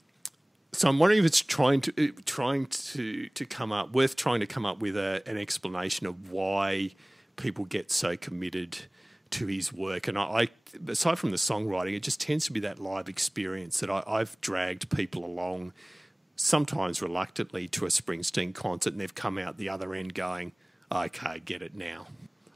so I'm wondering if it's trying to trying to to come up worth trying to come up with a, an explanation of why people get so committed to his work. And I, I, aside from the songwriting, it just tends to be that live experience that I, I've dragged people along, sometimes reluctantly, to a Springsteen concert, and they've come out the other end going, "Okay, get it now."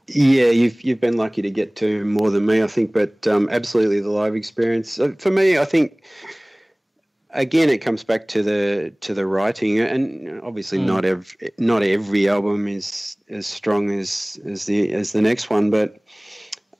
Yeah, you've you've been lucky to get to more than me, I think. But um, absolutely, the live experience uh, for me, I think again, it comes back to the to the writing, and obviously mm. not every not every album is as strong as as the as the next one, but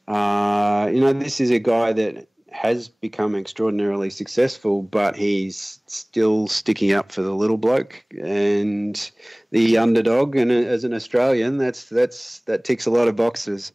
uh, you know, this is a guy that has become extraordinarily successful, but he's still sticking up for the little bloke and the underdog. And as an Australian, that's that's that ticks a lot of boxes.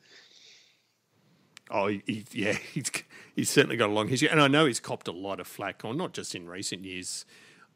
Oh, he, yeah, he's he's certainly got a long history, and I know he's copped a lot of flack, on not just in recent years,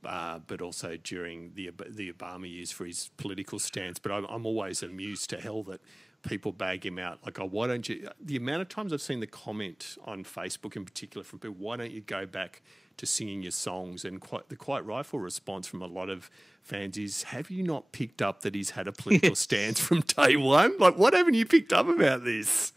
uh, but also during the the Obama years for his political stance. But I'm, I'm always amused to hell that people bag him out. Like, oh, why don't you? The amount of times I've seen the comment on Facebook, in particular, from people, why don't you go back to singing your songs? And quite the quite rightful response from a lot of fans is, have you not picked up that he's had a political stance from day one? Like, what haven't you picked up about this?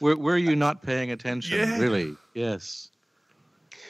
Were, were you not paying attention? Yeah. Really? Yes.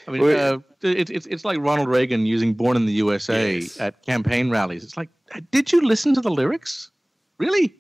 I mean, uh, it, it's it's like Ronald Reagan using "Born in the USA" yes. at campaign rallies. It's like, did you listen to the lyrics? Really?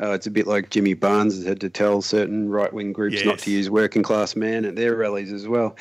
Uh, it's a bit like Jimmy Barnes has had to tell certain right wing groups yes. not to use working class man at their rallies as well.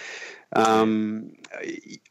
Um,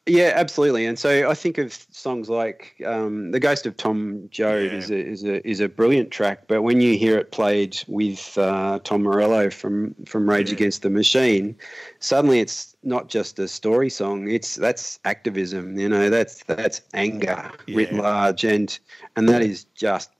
yeah, absolutely. And so I think of songs like um, "The Ghost of Tom Joad" yeah. is, a, is a is a brilliant track. But when you hear it played with uh, Tom Morello from from Rage yeah. Against the Machine, suddenly it's not just a story song. It's that's activism. You know, that's that's anger yeah. writ large, and and that is just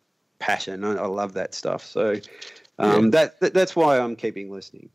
passion. I, I love that stuff. So um, yeah. that, that, that's why I'm keeping listening.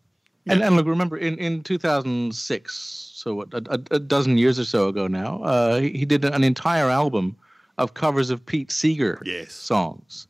And, and look, remember in, in 2006, so what, a, a dozen years or so ago now, uh, he, he, did an entire album of covers of Pete Seeger yes. songs.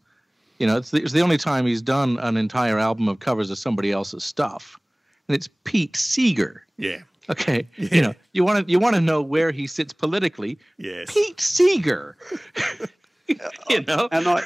You know, it's the, it's the only time he's done an entire album of covers of somebody else's stuff, and it's Pete Seeger. Yeah. Okay. Yeah. You know, you want to you want to know where he sits politically. Yes. Pete Seeger. you know, and I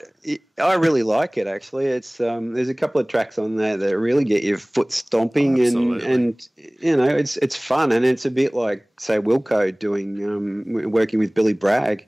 I really like it actually. It's um, there's a couple of tracks on there that really get your foot stomping and and you know it's it's fun and it's a bit like say Wilco doing um, working with Billy Bragg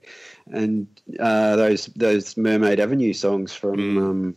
and uh, those those Mermaid Avenue songs from mm. um,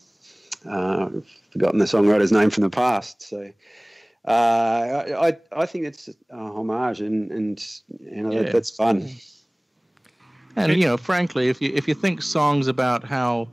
uh, forgotten the songwriter's name from the past. So. Uh, I I think it's a homage and and you know yeah. that, that's fun. And you know, frankly, if you if you think songs about how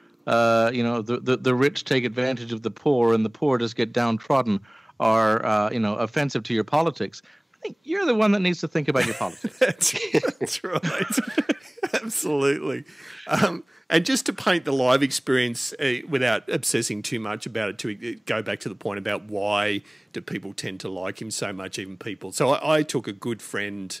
uh, you know the, the, the rich take advantage of the poor and the poor just get downtrodden are uh, you know offensive to your politics, I think you're the one that needs to think about your politics. that's, that's right, absolutely. Um, and just to paint the live experience uh, without obsessing too much about it, to go back to the point about why do people tend to like him so much, even people. So I, I took a good friend.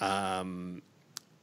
Um,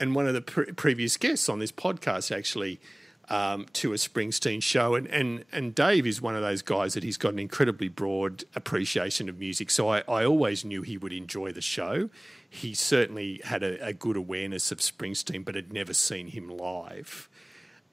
and one of the pre- previous guests on this podcast actually um, to a Springsteen show, and, and and Dave is one of those guys that he's got an incredibly broad appreciation of music. So I, I always knew he would enjoy the show. He certainly had a, a good awareness of Springsteen, but had never seen him live.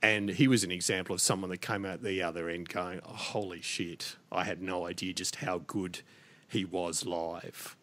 And he was an example of someone that came out the other end going, oh, "Holy shit! I had no idea just how good he was live."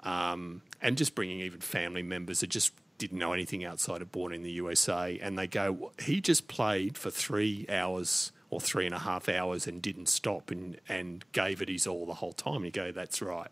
Um, and just bringing even family members that just didn't know anything outside of Born in the USA, and they go, he just played for three hours or three and a half hours and didn't stop and, and gave it his all the whole time. You go, that's right.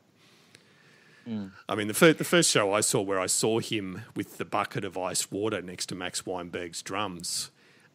Hmm. I mean, the first, the first show I saw where I saw him with the bucket of ice water next to Max Weinberg's drums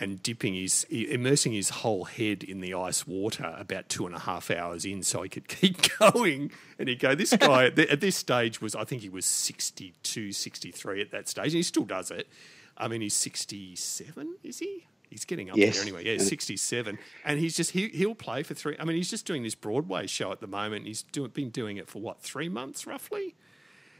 and dipping his, immersing his whole head in the ice water about two and a half hours in so he could keep going. And he'd go, this guy at, th- at this stage was, I think he was 62, 63 at that stage, and he still does it. I mean, he's 67, is he? He's getting up Yes. there anyway. Yeah, 67. And he's just, he, he'll play for three. I mean, he's just doing this Broadway show at the moment. He's do, been doing it for what, three months roughly?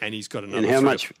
And he's got another. And how much?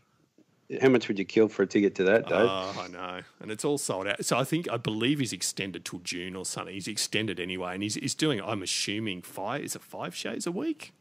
How much would you kill for a ticket to that, Dave? Oh, I know. And it's all sold out. So I think, I believe he's extended till June or something. He's extended anyway. And he's, he's doing, I'm assuming, five, is it five shows a week?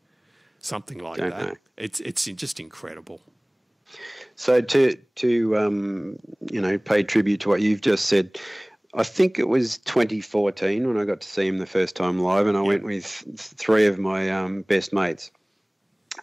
Something like Don't that. know. It's, it's just incredible. So to to um, you know pay tribute to what you've just said, I think it was 2014 when I got to see him the first time live, and I went with three of my um, best mates.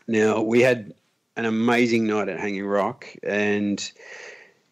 Now we had an amazing night at Hanging Rock, and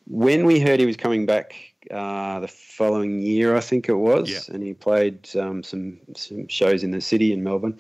when we heard he was coming back uh, the following year, I think it was, Yeah. and he played um, some some shows in the city in Melbourne.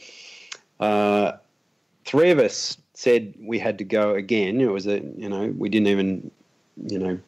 Uh, three of us said we had to go again. It was a you know we didn't even you know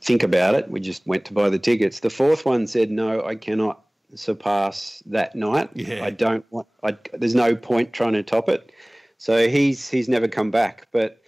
think about it. We just went to buy the tickets. The fourth one said no, I cannot surpass that night. Yeah. I don't want. I, there's no point trying to top it. So he's he's never come back. But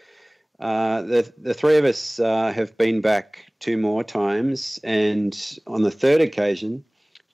uh, the the three of us uh, have been back two more times, and on the third occasion,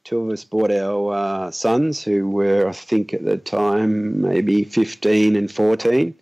two of us brought our uh, sons, who were I think at the time maybe fifteen and fourteen.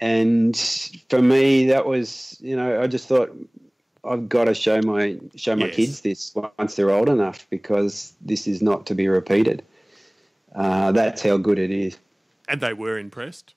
And for me, that was you know I just thought I've got to show my show my Yes. kids this once they're old enough because this is not to be repeated. Uh, that's how good it is. And they were impressed.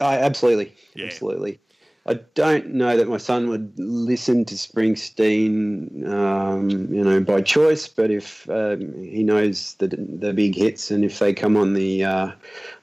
I absolutely, Yeah. absolutely. I don't know that my son would listen to Springsteen, um, you know, by choice. But if um, he knows the the big hits, and if they come on the uh,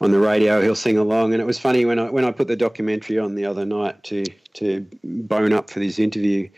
on the radio, he'll sing along. And it was funny when I when I put the documentary on the other night to to bone up for this interview.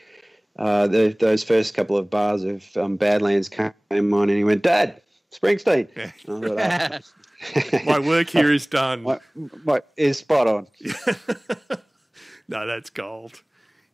Uh, the, those first couple of bars of um, Badlands came on, and he went, "Dad, Springsteen." Yeah. And I thought. My work here is done. my, my, is spot on. no, that's gold.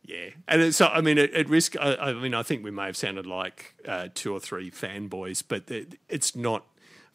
Yeah, and so I mean, at, at risk, I, I mean, I think we may have sounded like uh, two or three fanboys, but it, it's not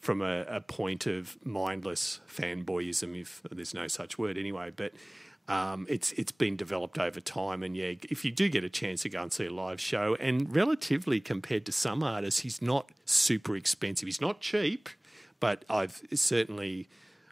from a, a point of mindless fanboyism, if there's no such word anyway. But um, it's it's been developed over time, and yeah, if you do get a chance to go and see a live show, and relatively compared to some artists, he's not super expensive. He's not cheap, but I've certainly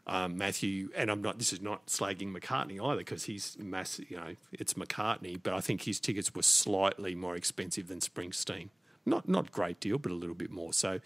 um, Matthew, and I'm not. This is not slagging McCartney either, because he's massive. You know, it's McCartney, but I think his tickets were slightly more expensive than Springsteen. Not not great deal, but a little bit more. So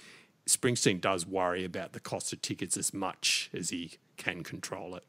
Springsteen does worry about the cost of tickets as much as he can control it.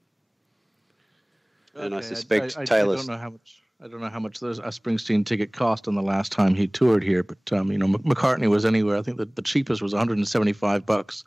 And I suspect I, I, Taylor's- I don't know how much. I don't know how much those a Springsteen ticket cost on the last time he toured here, but um, you know McCartney was anywhere. I think that the cheapest was 175 bucks,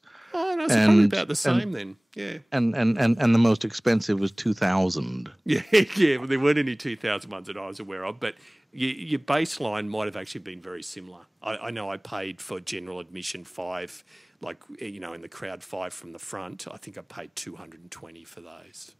Oh, no, it's probably And- about the same then. Yeah, and and and and the most expensive was 2,000. yeah, yeah. Well, there weren't any 2000 ones that I was aware of, but your, your baseline might have actually been very similar. I, I know I paid for general admission five, like you know, in the crowd five from the front. I think I paid 220 for those.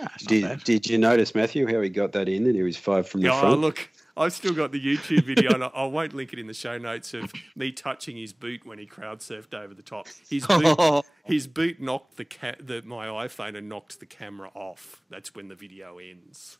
Ah, Did, did you notice, Matthew, how he got that in? That he was five from the oh, front. look, I've still got the YouTube video, and I, I won't link it in the show notes of me touching his boot when he crowd surfed over the top. His boot, his boot knocked the, ca- the my iPhone and knocked the camera off. That's when the video ends.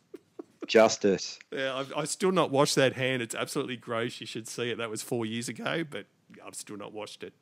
Justice. Yeah, I've, I've still not washed that hand. It's absolutely gross. You should see it. That was four years ago, but I've still not washed it.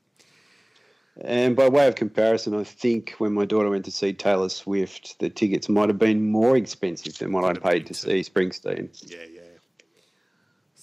And by way of comparison, I think when my daughter went to see Taylor Swift, the tickets might have been more expensive than what I paid to see Springsteen. Yeah, yeah.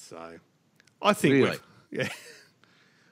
So, I think Really? we've yeah.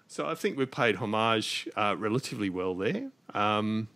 So I think we've paid homage uh, relatively well there. Um,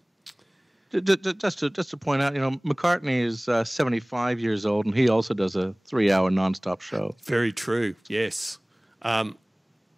Ju- ju- ju- Just to just to point out, you know, McCartney is uh, 75 years old, and he also does a three-hour nonstop show. very true. Yes. Um,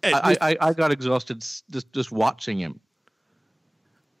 I, I, I got exhausted just just watching him.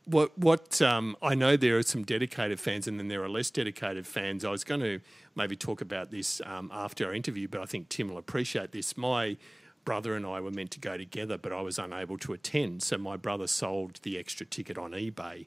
What what um, I know there are some dedicated fans, and then there are less dedicated fans. I was going to maybe talk about this um, after our interview, but I think Tim will appreciate this. My brother and I were meant to go together, but I was unable to attend, so my brother sold the extra ticket on eBay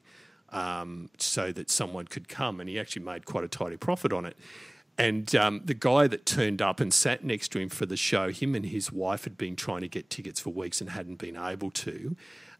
um, so that someone could come, and he actually made quite a tidy profit on it. And um, the guy that turned up and sat next to him for the show, him and his wife had been trying to get tickets for weeks and hadn't been able to.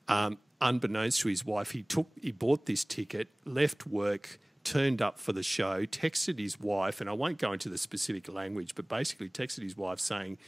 Um, unbeknownst to his wife, he took he bought this ticket, left work, turned up for the show, texted his wife, and I won't go into the specific language, but basically texted his wife saying,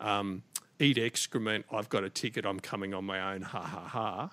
um, "Eat excrement. I've got a ticket. I'm coming on my own. Ha ha ha."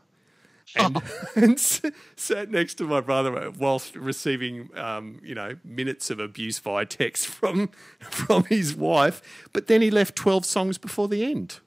And, and sat next to my brother whilst receiving, um, you know, minutes of abuse via text from from his wife. But then he left twelve songs before the end.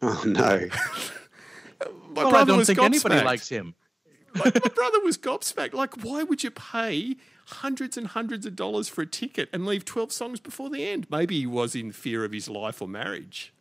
Oh no. My well, I brother don't was think anybody likes him. Like, my brother was gobsmacked. Like, why would you pay hundreds and hundreds of dollars for a ticket and leave 12 songs before the end? Maybe he was in fear of his life or marriage.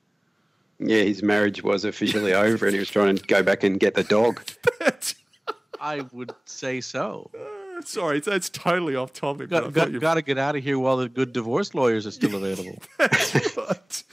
Yeah, his marriage was officially over, and he was trying to go back and get the dog. But, I would say so. uh, sorry, that's totally off topic. but I Got, got, you- got to get out of here while the good divorce lawyers are still available. That's right.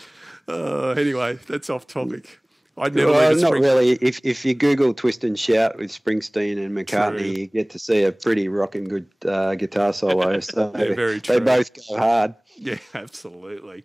Uh, anyway, that's off topic. I'd never Well, not really. If if you Google "twist and shout" with Springsteen and McCartney, True. you get to see a pretty rocking good uh, guitar solo. So Yeah, very true. they both go hard. Yeah, absolutely.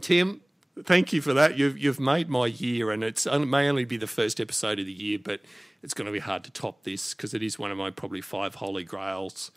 Tim, thank you for that. You've you've made my year, and it's it may only be the first episode of the year, but it's going to be hard to top this because it is one of my probably five holy grails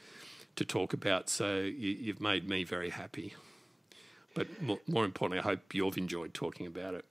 to talk about. So you, you've made me very happy. But more, more importantly, I hope you've enjoyed talking about it.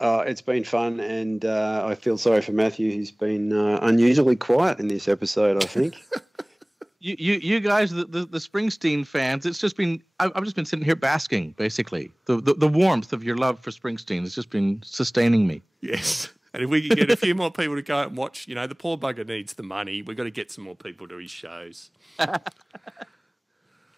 Uh, it's been fun, and uh, I feel sorry for Matthew. He's been uh, unusually quiet in this episode. I think. you, you, you guys, the, the, the Springsteen fans, it's just been, I, I've just been sitting here basking, basically. The, the, the warmth of your love for Springsteen has just been sustaining me. Yes. And if we can get a few more people to go out and watch, you know, the poor bugger needs the money. We've got to get some more people to his shows.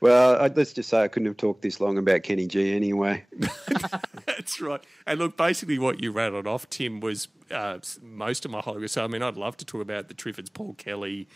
well, I, let's just say I couldn't have talked this long about Kenny G anyway. That's right. And look, basically, what you rattled off, Tim, was uh, most of my Hollywood. So, I mean, I'd love to talk about the Triffids, Paul Kelly.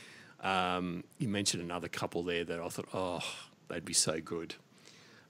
Um, you mentioned another couple there that I thought, oh, they'd be so good.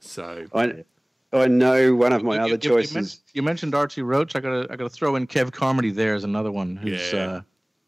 So, I I know one of my You- other you- you choices. You, mentioned Archie Roach. I gotta, I gotta throw in Kev Carmody there as another one who's, Yeah. uh,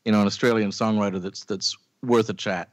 you know, an Australian songwriter that's that's worth a chat.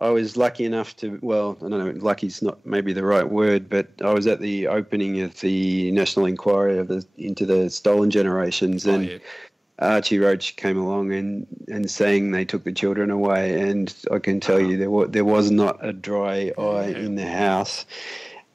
I was lucky enough to, well, I don't know, lucky's not maybe the right word, but I was at the opening of the National Inquiry of the, into the Stolen Generations, oh, and yeah. Archie Roach came along and, and saying they took the children away, and I can tell you there was, there was not a dry eye in the house.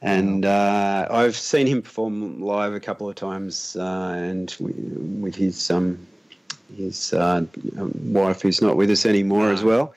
And uh, I've seen him perform live a couple of times, uh, and with his um, his uh, wife, who's not with us anymore, as well.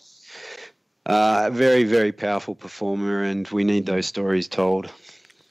Uh, very, very powerful performer, and we need those stories told.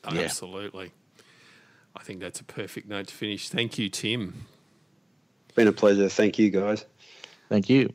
Oh, Yeah. Absolutely. I think that's a perfect note to finish. Thank you, Tim. Been a pleasure. Thank you, guys. Thank you.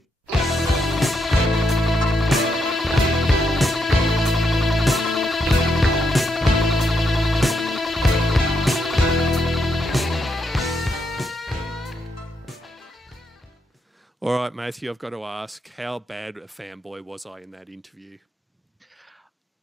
All right, Matthew, I've got to ask, how bad a fanboy was I in that interview?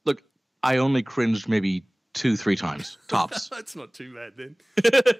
Look, I only cringed maybe two, three times tops. That's not too bad then.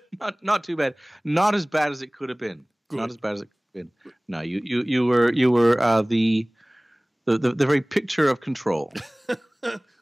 not not too bad. Not as bad as it could have been. Good. Not as bad as it could have been. No, you you you were you were uh, the, the the the very picture of control.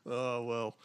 Oh well,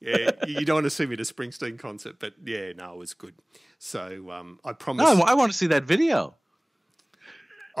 yeah. you don't want to see me at a Springsteen concert, but yeah, no, it was good. So um, I promise. No, I, I want to see that video.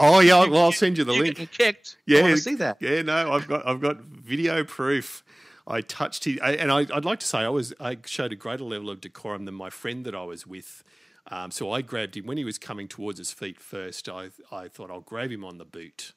Oh yeah, well I'll send you the You're link. kicked. Yeah, I see that. Yeah, no, I've got I've got video proof. I touched his, and I, I'd like to say I was I showed a greater level of decorum than my friend that I was with. Um, so I grabbed him when he was coming towards his feet first. I I thought I'll grab him on the boot.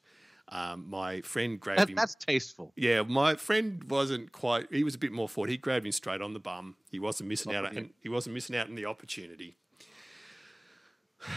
Um, my friend grabbed That, him. that's tasteful. Yeah, my friend wasn't quite. He was a bit more forward. He grabbed him straight on the bum. He wasn't missing out, yeah. and he wasn't missing out on the opportunity.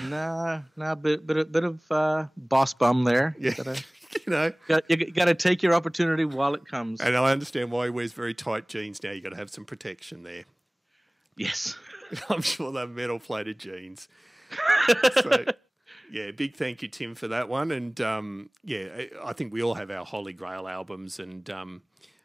Nah, nah, bit bit of, bit of uh, boss bum there. Yeah, Gotta, you know. got, you got to take your opportunity while it comes. And I understand why he wears very tight jeans now. You got to have some protection there. yes. I'm sure they're metal plated jeans. so, Yeah, big thank you, Tim, for that one. And um, yeah, I- I think we all have our Holy Grail albums. And um,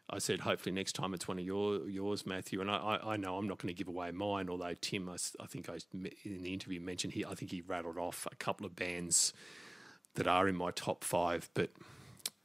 I said, hopefully next time it's one of your yours, Matthew. And I, I, I know I'm not going to give away mine, although Tim, I think I in the interview mentioned he, I think he rattled off a couple of bands that are in my top five. But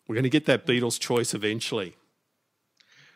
we're going to get that Beatles choice eventually.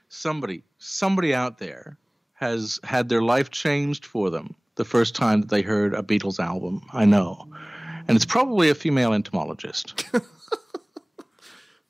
Somebody, somebody out there has had their life changed for them the first time that they heard a Beatles album. I know, and it's probably a female entomologist.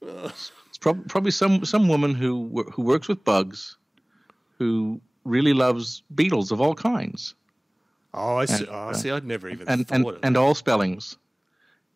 it's prob- probably some some woman who who works with bugs, who really loves beetles of all kinds Oh, I see. And, oh, uh, see, I'd never even and thought and, and all spellings.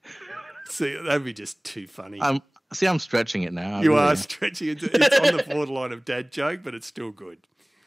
See, that'd be just too funny. I'm see, I'm stretching it now. I You really are stretching it. It's on the borderline of dad joke, but it's still good.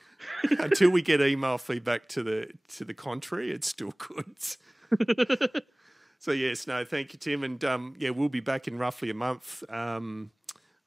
Until we get email feedback to the to the contrary, it's still good. so yes, no, thank you, Tim, and um, yeah, we'll be back in roughly a month. Um,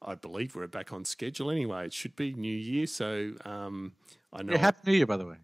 I believe we're back on schedule anyway. It should be New Year, so um, I know. Yeah, Happy New Year, by the way.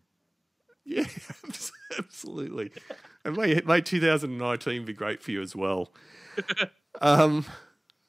Yeah, absolutely. And may, may 2019 be great for you as well. um,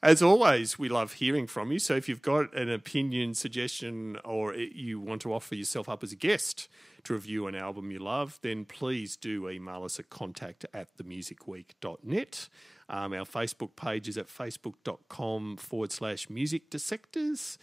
as always, we love hearing from you. So if you've got an opinion, suggestion, or you want to offer yourself up as a guest to review an album you love, then please do email us at contact at themusicweek.net. Um, our Facebook page is at facebook.com forward slash music dissectors.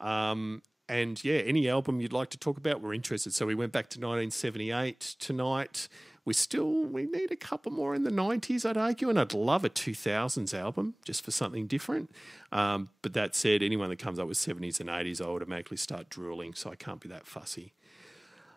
Um, and yeah, any album you'd like to talk about, we're interested. So we went back to 1978 tonight. We still we need a couple more in the 90s, I'd argue, and I'd love a 2000s album just for something different. Um, but that said, anyone that comes up with 70s and 80s, I automatically start drooling, so I can't be that fussy.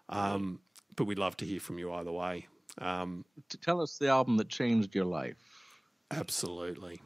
Um, but we'd love to hear from you either way. Um, To tell us the album that changed your life. Absolutely,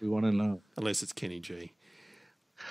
We want to know. unless it's Kenny G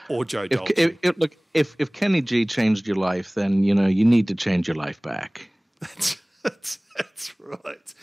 or Joe If, Dalton. if, if look, if if Kenny G changed your life, then you know you need to change your life back. that's, that's, that's right.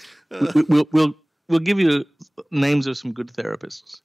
we, we'll we'll we'll give you names of some good therapists.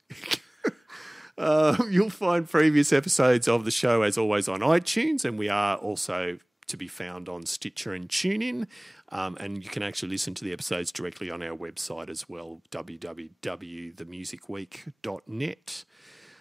Uh, you'll find previous episodes of the show, as always, on iTunes, and we are also to be found on Stitcher and TuneIn. Um, and you can actually listen to the episodes directly on our website as well, www.themusicweek.net.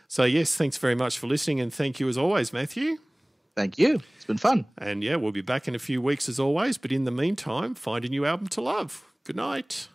So, yes, thanks very much for listening, and thank you as always, Matthew. Thank you. It's been fun. And yeah, we'll be back in a few weeks as always, but in the meantime, find a new album to love. Good night.